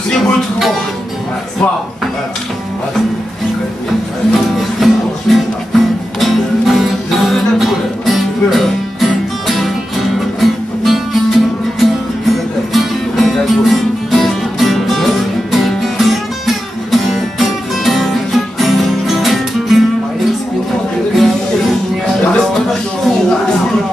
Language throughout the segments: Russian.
Все будут хлопать. Пап.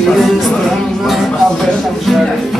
Странно об этом жалею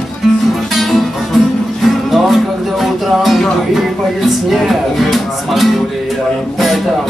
Но когда утром выпадет снег Смогу ли я об этом?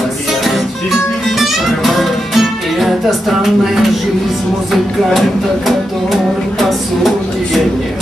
И это странная жизнь музыканта, который по сути я не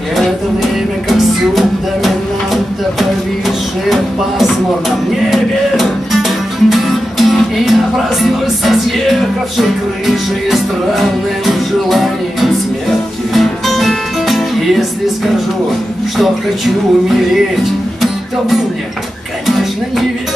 И это время как суп доминанта, повисшее в пасмурном небе И я проснусь со съехавшей крышей и странным желанием смерти. Если скажу, что хочу умереть, то вы мне, конечно, не верьте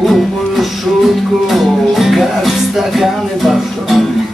глупую шутку, как в стаканы башон.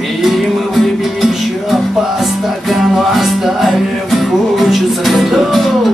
И мы выпьем еще по стакану, оставив кучу следов.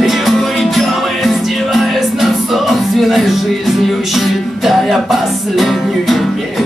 И уйдем, издеваясь над собственной жизнью, считая последнюю медь.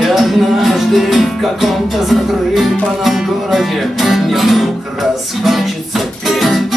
И однажды в каком-то задрыпанном городе мне вдруг расхочется петь.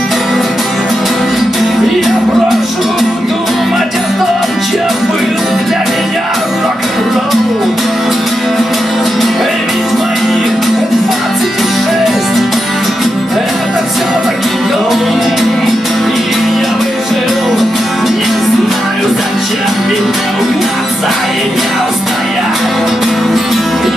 Я прошу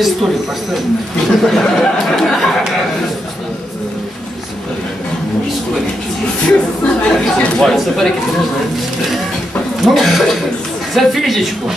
Здесь столик поставить? Ну, за физичку.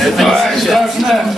Это не страшно.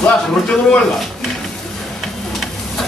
Саша, рок-н-ролльно.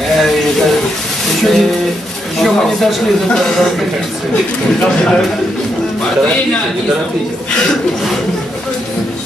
Еще, еще мы не дошли до до репетиции.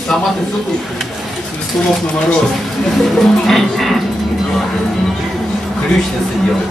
Сама ты все тут. Свистунов на мороз. Ключница делает.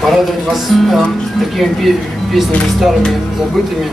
Порадовать вас э, такими пе- песнями старыми, забытыми.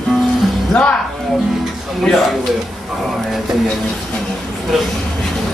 Да! Э, мы- Ой, это я не вспомнил. branco.